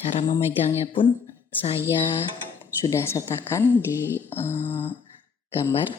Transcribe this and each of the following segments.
cara memegangnya pun saya sudah sertakan di uh, gambar.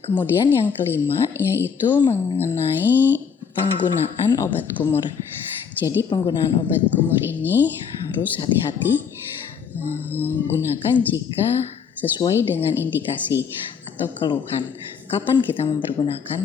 Kemudian yang kelima yaitu mengenai penggunaan obat kumur. Jadi penggunaan obat kumur ini harus hati-hati menggunakan jika sesuai dengan indikasi atau keluhan. Kapan kita mempergunakan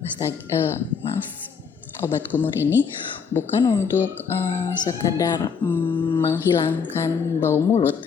pasta, uh, maaf obat kumur ini bukan untuk uh, sekadar um, menghilangkan bau mulut,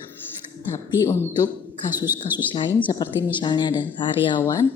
tapi untuk kasus-kasus lain seperti misalnya ada karyawan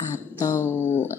atau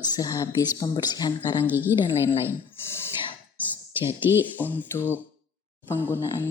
sehabis pembersihan karang gigi dan lain-lain. Jadi untuk penggunaan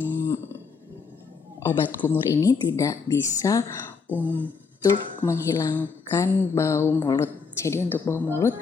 obat kumur ini tidak bisa untuk menghilangkan bau mulut. Jadi untuk bau mulut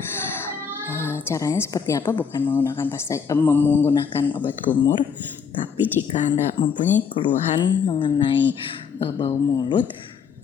eh, caranya seperti apa? Bukan menggunakan pasta, eh, menggunakan obat kumur, tapi jika anda mempunyai keluhan mengenai eh, bau mulut,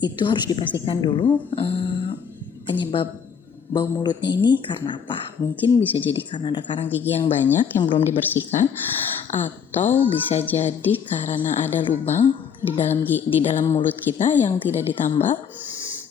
itu harus dipastikan dulu penyebab bau mulutnya ini karena apa? Mungkin bisa jadi karena ada karang gigi yang banyak yang belum dibersihkan atau bisa jadi karena ada lubang di dalam di dalam mulut kita yang tidak ditambal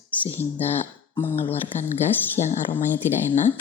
sehingga mengeluarkan gas yang aromanya tidak enak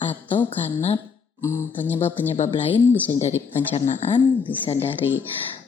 atau karena hmm, penyebab-penyebab lain bisa dari pencernaan, bisa dari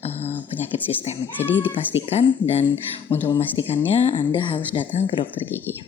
uh, penyakit sistemik. Jadi dipastikan dan untuk memastikannya Anda harus datang ke dokter gigi.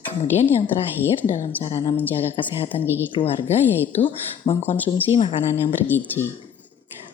Kemudian yang terakhir dalam sarana menjaga kesehatan gigi keluarga yaitu mengkonsumsi makanan yang bergizi.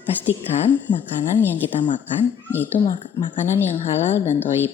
Pastikan makanan yang kita makan yaitu mak makanan yang halal dan toib.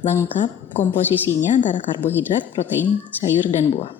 Lengkap komposisinya antara karbohidrat, protein, sayur, dan buah.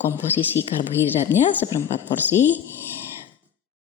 Komposisi karbohidratnya seperempat porsi,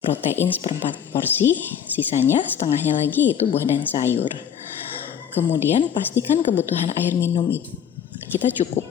protein seperempat porsi, sisanya setengahnya lagi itu buah dan sayur. Kemudian pastikan kebutuhan air minum itu kita cukup.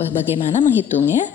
Bagaimana menghitungnya?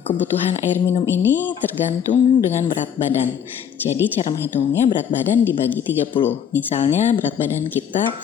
Kebutuhan air minum ini tergantung dengan berat badan. Jadi cara menghitungnya berat badan dibagi 30. Misalnya berat badan kita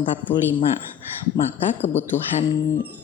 45. Maka kebutuhan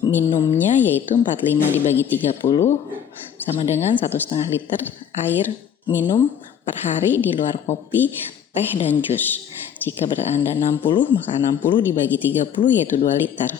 minumnya yaitu 45 dibagi 30 sama dengan satu setengah liter air minum per hari di luar kopi, teh dan jus. Jika berat Anda 60, maka 60 dibagi 30 yaitu 2 liter.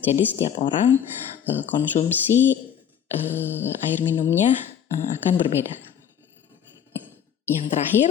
Jadi setiap orang e, konsumsi e, air minumnya e, akan berbeda. Yang terakhir,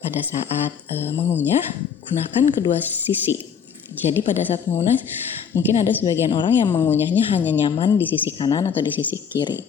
pada saat mengunyah, gunakan kedua sisi. Jadi pada saat mengunyah, mungkin ada sebagian orang yang mengunyahnya hanya nyaman di sisi kanan atau di sisi kiri.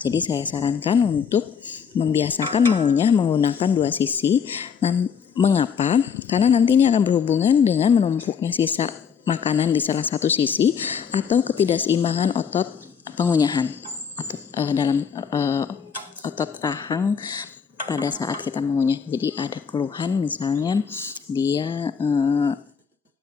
Jadi saya sarankan untuk membiasakan mengunyah menggunakan dua sisi. Mengapa? Karena nanti ini akan berhubungan dengan menumpuknya sisa makanan di salah satu sisi atau ketidakseimbangan otot pengunyahan atau uh, dalam uh, otot rahang pada saat kita mengunyah. Jadi ada keluhan misalnya dia uh,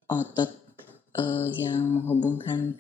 otot uh, yang menghubungkan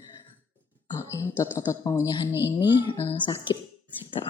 otot-otot pengunyahannya ini uh, sakit gitu.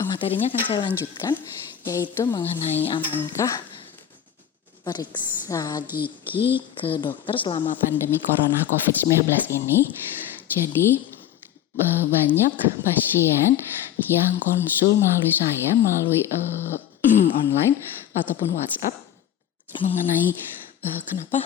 Materinya akan saya lanjutkan yaitu mengenai amankah periksa gigi ke dokter selama pandemi corona COVID-19 ini. Jadi eh, banyak pasien yang konsul melalui saya melalui uh, online ataupun WhatsApp mengenai uh, kenapa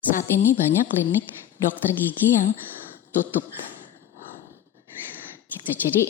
saat ini banyak klinik dokter gigi yang tutup. Gitu. Jadi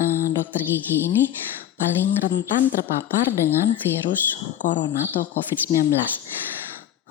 uh, dokter gigi ini paling rentan terpapar dengan virus corona atau COVID-19.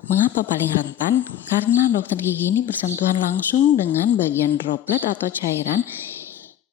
Mengapa paling rentan? Karena dokter gigi ini bersentuhan langsung dengan bagian droplet atau cairan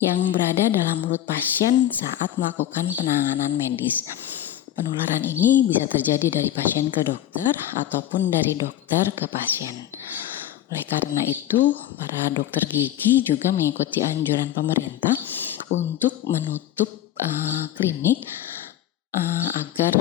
yang berada dalam mulut pasien saat melakukan penanganan medis. Penularan ini bisa terjadi dari pasien ke dokter ataupun dari dokter ke pasien. Oleh karena itu, para dokter gigi juga mengikuti anjuran pemerintah untuk menutup uh, klinik uh, agar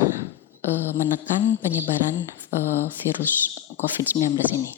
uh, menekan penyebaran uh, virus COVID-19 ini.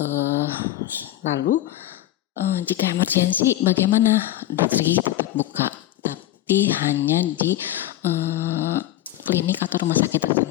Uh, lalu, uh, jika emergensi, bagaimana dokter gigi tetap buka, tapi hanya di klinik atau rumah sakit tertentu.